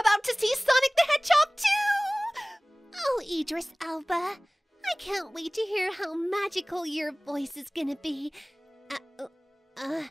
about to see Sonic the Hedgehog 2! Oh, Idris Elba, I can't wait to hear how magical your voice is gonna be. Uh, uh, uh.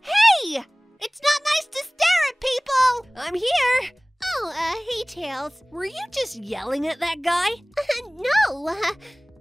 Hey! It's not nice to stare at people! I'm here! Oh, uh, hey, Tails. Were you just yelling at that guy? Uh, no, uh,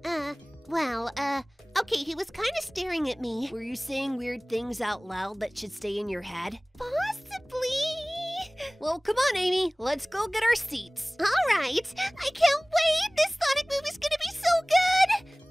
uh, well, uh, okay, he was kind of staring at me. Were you saying weird things out loud that should stay in your head? Possibly. Well, come on, Amy. Let's go get our seats. All right. I can't wait. This Sonic movie's gonna be so good.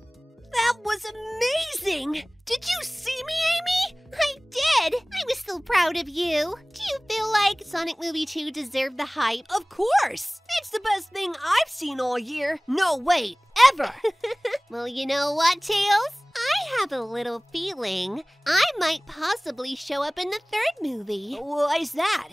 That was amazing! Did you see me, Amy? I did! I was so proud of you. Do you feel like Sonic Movie 2 deserved the hype? Of course! It's the best thing I've seen all year. No, wait, ever! well, you know what, Tails? I have a little feeling I might possibly show up in the third movie. Why is that?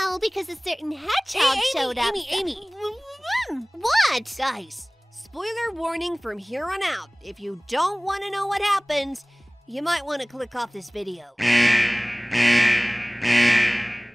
Well, because a certain hedgehog Amy, showed up. Amy, Amy. Mm-hmm. What? Guys, spoiler warning from here on out. If you don't want to know what happens, you might want to click off this video.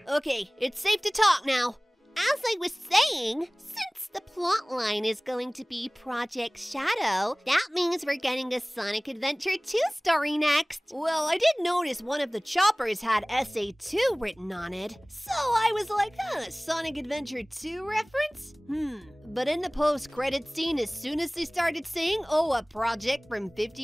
Okay, it's safe to talk now. As I was saying, since the plot line is going to be Project Shadow, that means we're getting a Sonic Adventure 2 story next. Well, I did notice one of the choppers had SA2 written on it, so I was like, huh, Sonic Adventure 2 reference? Hmm. But in the post credit scene, as soon as they started saying, oh, a project from 50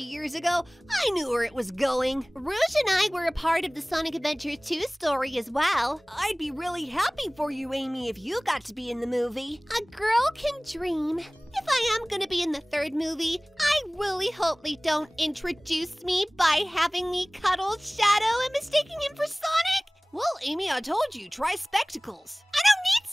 years ago, I knew where it was going. Rouge and I were a part of the Sonic Adventure 2 story as well. I'd be really happy for you, Amy, if you got to be in the movie. A girl can dream. If I am gonna be in the third movie, I really hope they don't introduce me by having me cuddle Shadow and mistaking him for Sonic. Well, Amy, I told you, try spectacles. I don't need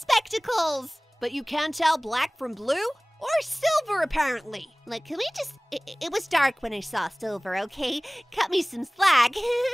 spectacles. But you can tell black from blue? Or silver, apparently. Look, can we just. It, it was dark when I saw Silver, okay? Cut me some slack.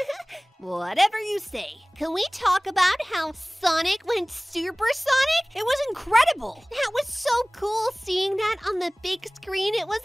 Whatever you say. Can we talk about how Sonic went supersonic? It was incredible. That was so cool seeing that on the big screen. It was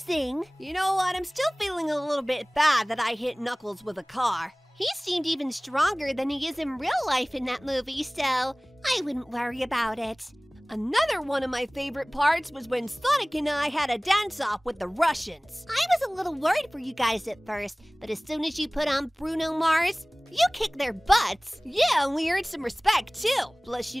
amazing. You know what? I'm still feeling a little bit bad that I hit Knuckles with a car. He seemed even stronger than he is in real life in that movie, so I wouldn't worry about it. Another one of my favorite parts was when Sonic and I had a dance off with the Russians. I was a little worried for you guys at first, but as soon as you put on Bruno Mars, you kicked their butts. Yeah, and we earned some respect too. Plus, you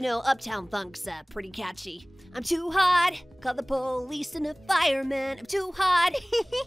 know, Uptown Funk's uh, pretty catchy. I'm too hot. Call the police and the fireman. I'm too hot.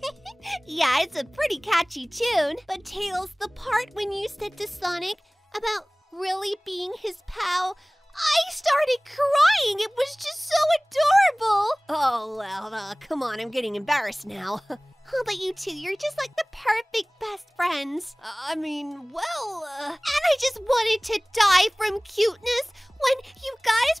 yeah, it's a pretty catchy tune. But Tails, the part when you said to Sonic about really being his pal, I started crying. It was just so adorable. Oh, well, uh, come on, I'm getting embarrassed now. Oh, but you two, you're just like the perfect best friends. I mean, well, uh... And I just wanted to die from cuteness when you guys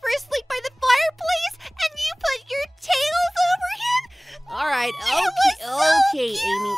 were asleep by the fireplace and you put your tails over him. All right, It okay, was so okay, cute. Amy,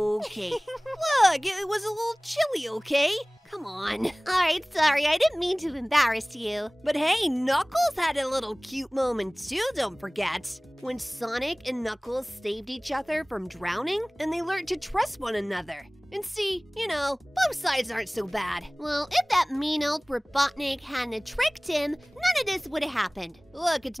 okay. Look, it was a little chilly, okay? Come on. All right, sorry, I didn't mean to embarrass you. But hey, Knuckles had a little cute moment too, don't forget. When Sonic and Knuckles saved each other from drowning and they learned to trust one another. And see, you know, both sides aren't so bad. Well, if that mean old Robotnik hadn't tricked him, none of this would have happened. Look, it's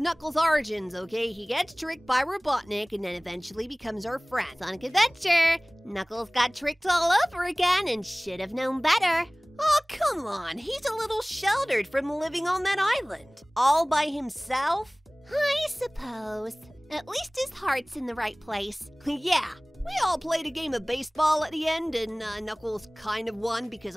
Knuckles' origins, okay? He gets tricked by Robotnik and then eventually becomes our friend. Sonic Adventure, Knuckles got tricked all over again and should have known better. Oh, come on. He's a little sheltered from living on that island. All by himself? I suppose. At least his heart's in the right place. yeah. We all played a game of baseball at the end, and uh, Knuckles kind of won because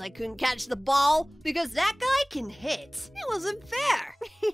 I couldn't catch the ball because that guy can hit. It wasn't fair.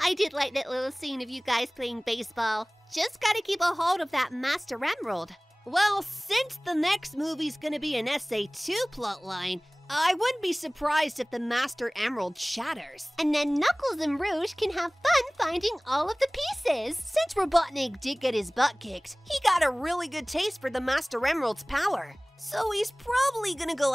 I did like that little scene of you guys playing baseball. Just gotta keep a hold of that Master Emerald. Well, since the next movie's gonna be an SA2 plotline, I wouldn't be surprised if the Master Emerald shatters. And then Knuckles and Rouge can have fun finding all of the pieces. Since Robotnik did get his butt kicked, he got a really good taste for the Master Emerald's power. So he's probably gonna go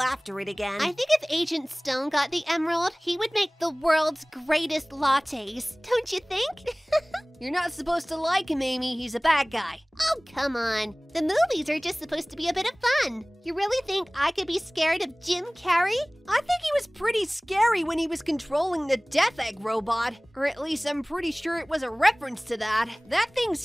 after it again. I think if Agent Stone got the emerald, he would make the world's greatest lattes. Don't you think? You're not supposed to like him, Amy. He's a bad guy. Oh, come on. The movies are just supposed to be a bit of fun. You really think I could be scared of Jim Carrey? I think he was pretty scary when he was controlling the Death Egg robot. Or at least I'm pretty sure it was a reference to that. That thing's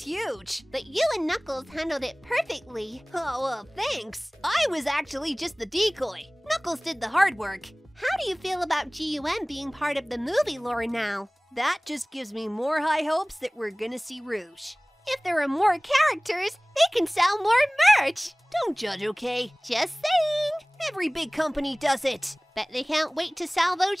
huge. But you and Knuckles handled it perfectly. Oh, well, thanks. I was actually just the decoy. Knuckles did the hard work. How do you feel about GUN being part of the movie lore now? That just gives me more high hopes that we're gonna see Rouge. If there are more characters, they can sell more merch. Don't judge, okay? Just saying. Every big company does it. Bet they can't wait to sell those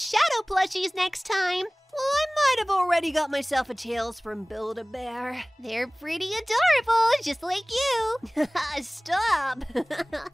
shadow plushies next time. Well, I might have already got myself a Tails from Build-A-Bear. They're pretty adorable, just like you. Stop.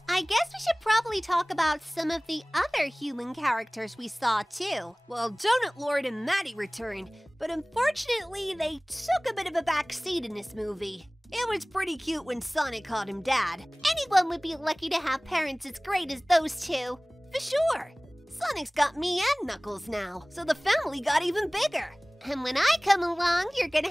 I guess we should probably talk about some of the other human characters we saw too. Well, Donut Lord and Maddie returned, but unfortunately they took a bit of a back seat in this movie. It was pretty cute when Sonic called him dad. Anyone would be lucky to have parents as great as those two. For sure. Sonic's got me and Knuckles now, so the family got even bigger. And when I come along, you're gonna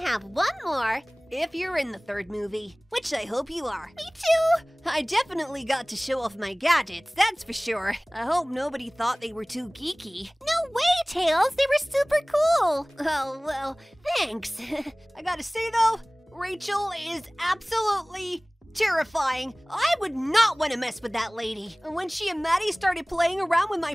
have one more. If you're in the third movie, which I hope you are. Me too! I definitely got to show off my gadgets, that's for sure. I hope nobody thought they were too geeky. No way, Tails! They were super cool! Oh, well, thanks. I gotta say though, Rachel is absolutely terrifying. I would not want to mess with that lady. And when she and Maddie started playing around with my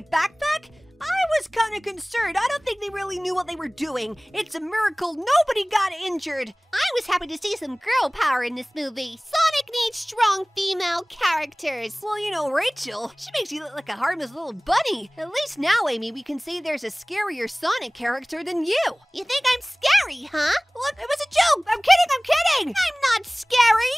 backpack, I was kind of concerned. I don't think they really knew what they were doing. It's a miracle nobody got injured. I was happy to see some girl power in this movie. Sonic needs strong female characters. Well, you know, Rachel, she makes you look like a harmless little bunny. At least now, Amy, we can say there's a scarier Sonic character than you. You think I'm scary, huh? Look, it was a joke. I'm kidding, I'm kidding. I'm not scary.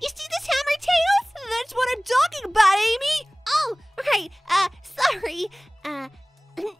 You see this hammer, Tails? That's what I'm talking about, Amy. Oh, right. Uh, sorry. Uh,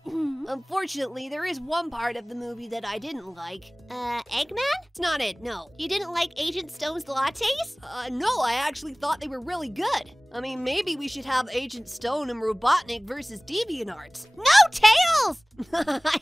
Unfortunately, there is one part of the movie that I didn't like. Uh, Eggman? It's not it, no. You didn't like Agent Stone's lattes? Uh, no, I actually thought they were really good. I mean, maybe we should have Agent Stone and Robotnik versus DeviantArts. No, Tails!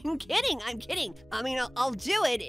I'm kidding, I'm kidding. I mean, I'll, I'll do it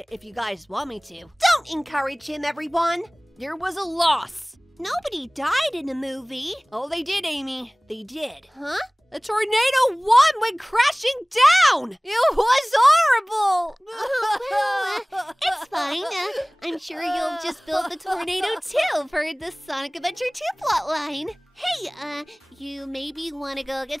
if you guys want me to. Don't encourage him, everyone. There was a loss. Nobody died in the movie. Oh, they did, Amy. They did. Huh? The tornado one went crashing down! It was horrible! Oh, well, uh, it's fine. Uh, I'm sure you'll just build the tornado two for the Sonic Adventure 2 plotline. Hey, uh, you maybe want to go get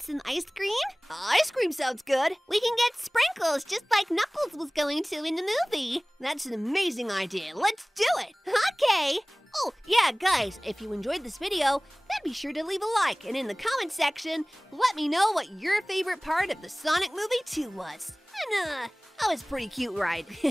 some ice cream? ice cream sounds good. We can get sprinkles just like Knuckles was going to in the movie. That's an amazing idea. Let's do it. Okay. Oh, yeah, guys, if you enjoyed this video, then be sure to leave a like and in the comment section, let me know what your favorite part of the Sonic movie 2 was. And, uh, that was pretty cute, right?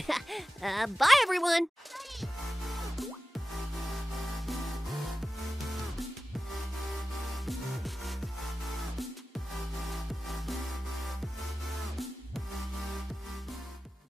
uh, bye, everyone!